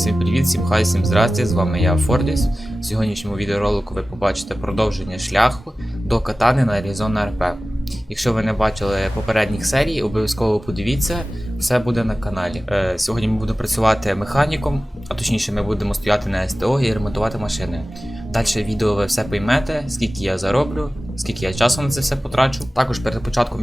Всім привіт, всім хай, всім здрасті, з вами я Фордіс. В сьогоднішньому відеоролику ви побачите продовження шляху до катани на Arizona RP. Якщо ви не бачили попередніх серій, обов'язково подивіться, все буде на каналі. Е, сьогодні ми будемо працювати механіком, а точніше ми будемо стояти на СТО і ремонтувати машини. Далі відео ви все поймете, скільки я зароблю, скільки я часу на це все потрачу. Також перед початком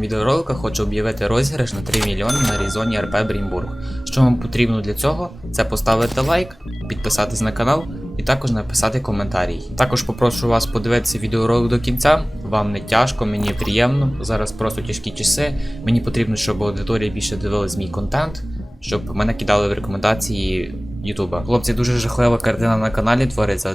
відеоролика хочу об'явити розіграш на 3 мільйони на Arizona RP Брімбург. Що вам потрібно для цього? Це поставити лайк, підписатись на канал і також написати коментарій. Також попрошу вас подивитися відеоролик до кінця. Вам не тяжко, мені приємно. Зараз просто тяжкі часи. Мені потрібно, щоб аудиторія більше дивилась мій контент, щоб мене кидали в рекомендації Ютуба. Хлопці, дуже жахлива картина на каналі твориться.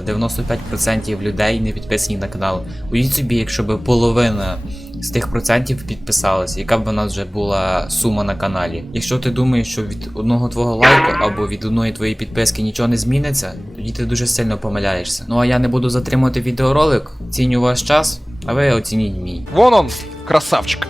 95% людей не підписані на канал. Уявіть собі, якщо б половина з тих процентів підписалась, яка б у нас вже була сума на каналі. Якщо ти думаєш, що від одного твого лайку або від одної твоєї підписки нічого не зміниться, тоді ти дуже сильно помиляєшся. Ну а я не буду затримувати відеоролик, ціню ваш час, а ви оцініть мій. Вон он, красавчик.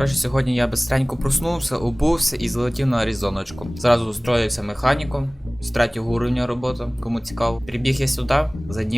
Коротше, сьогодні я бистренько проснувся, обувся і залетів на Аризоночку. Зразу устроївся механіком з третього уровня роботи, кому цікаво. Прибіг я сюди,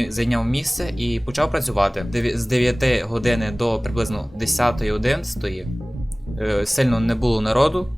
зайняв місце і почав працювати. З 9 години до приблизно 10-11 е, сильно не було народу,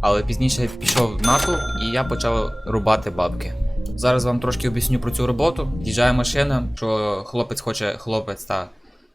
але пізніше пішов натовп і я почав рубати бабки. Зараз вам трошки об'ясню про цю роботу. Їжджає машина, що хлопець хоче, хлопець та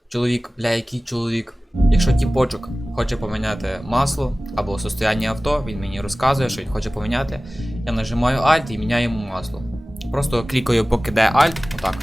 чоловік, бля, який чоловік. Якщо тіпочок хоче поміняти масло або состояння авто, він мені розказує, що він хоче поміняти. Я нажимаю Alt і міняю йому масло. Просто клікаю, поки де Alt, отак.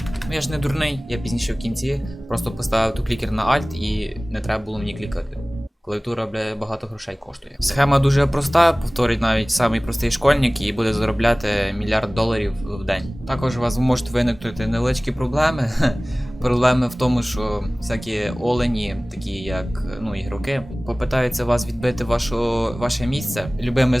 Ну я ж не дурний, я пізніше в кінці просто поставив ту клікер на Alt і не треба було мені клікати. Клавіатура, бля, багато грошей коштує. Схема дуже проста, повторить навіть самий простий школьник і буде заробляти мільярд доларів в день. Також у вас можуть виникнути невеличкі проблеми. Проблеми в тому, що всякі олені, такі як ну, ігроки, попитаються вас відбити вашу, ваше місце любими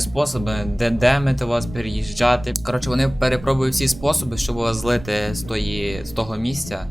способами, де демити вас, переїжджати. Коротше, вони перепробують всі способи, щоб вас злити з, тої, з того місця.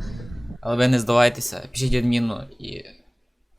Але ви не здавайтеся, пишіть адміну і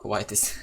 ховайтесь.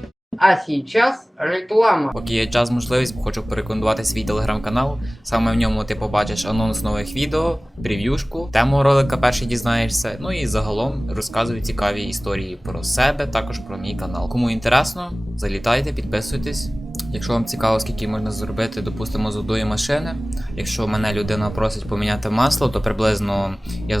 А сейчас реклама. Поки є час, можливість, хочу порекомендувати свій телеграм-канал. Саме в ньому ти побачиш анонс нових відео, прев'юшку, тему ролика перший дізнаєшся. Ну і загалом розказую цікаві історії про себе, також про мій канал. Кому інтересно, залітайте, підписуйтесь. Якщо вам цікаво, скільки можна зробити, допустимо, з одної машини. Якщо мене людина просить поміняти масло, то приблизно я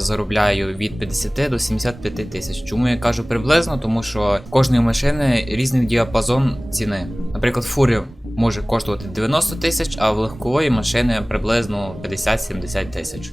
заробляю від 50 до 75 тисяч. Чому я кажу приблизно? Тому що кожної машини різний діапазон ціни. Наприклад, фурі може коштувати 90 тисяч, а в легкової машини приблизно 50-70 тисяч.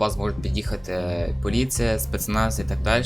Вас можуть під'їхати поліція, спецназ і так далі.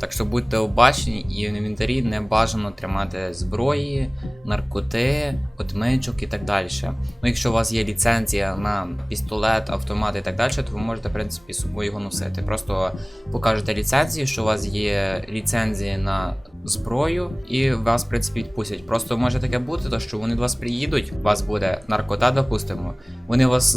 Так що будьте обачені і в інвентарі не бажано тримати зброї, наркоти, отмичок і так далі. Ну, якщо у вас є ліцензія на пістолет, автомат і так далі, то ви можете, в принципі, собою його носити. Просто покажете ліцензію, що у вас є ліцензія на зброю, і вас, в принципі, відпустять. Просто може таке бути, то що вони до вас приїдуть, у вас буде наркота, допустимо. Вони вас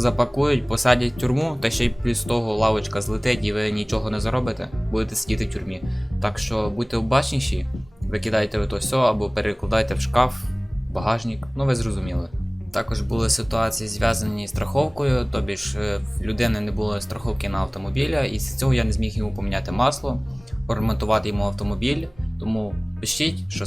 запакують, посадять в тюрму, та ще й плюс того лавочка злетить, і ви нічого не заробите, будете сидіти в тюрмі. Так що будьте обачніші, викидайте ви то все або перекладайте в шкаф, багажник, ну ви зрозуміли. Також були ситуації зв'язані з страховкою, тобі ж е, в людини не було страховки на автомобіля, і з цього я не зміг йому поміняти масло, поремонтувати йому автомобіль. Тому пишіть, що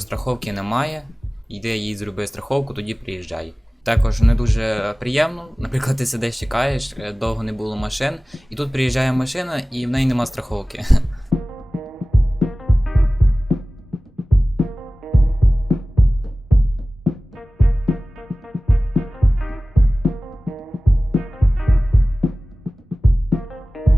страховки немає, йди їй зроби страховку, тоді приїжджай. Також не дуже приємно. Наприклад, ти сидиш, чекаєш, е, довго не було машин, і тут приїжджає машина, і в неї нема страховки.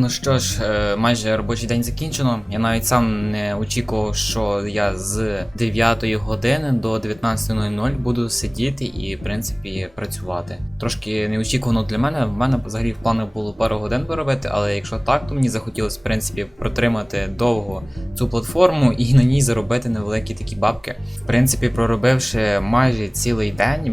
ну що ж, е, майже робочий день закінчено. Я навіть сам не очікував, що я з 9 години до 19.00 буду сидіти і, в принципі, працювати. Трошки неочікувано для мене. В мене взагалі в планах було пару годин поробити, але якщо так, то мені захотілося, в принципі, протримати довго цю платформу і на ній заробити невеликі такі бабки. В принципі, проробивши майже цілий день,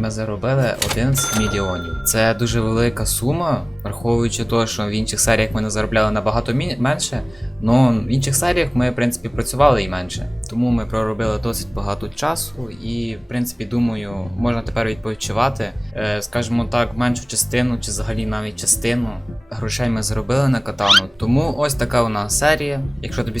ми заробили 11 мільйонів. Це дуже велика сума, враховуючи те, що в інших серіях ми не заробляли набагато менше. Ну в інших серіях ми, в принципі, працювали і менше. Тому ми проробили досить багато часу, і, в принципі, думаю, можна тепер відпочивати. Е, скажімо так, меншу частину, чи взагалі навіть частину грошей ми заробили на катану. Тому ось така у нас серія. Якщо тобі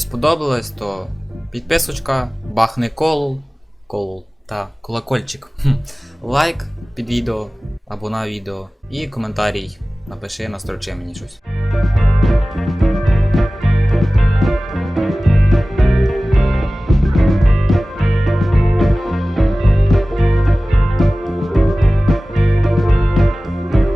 сподобалось, то підписочка, бахни колул, колул та колокольчик. Лайк під відео або на відео і коментарій. Напиши, настрочи мені щось.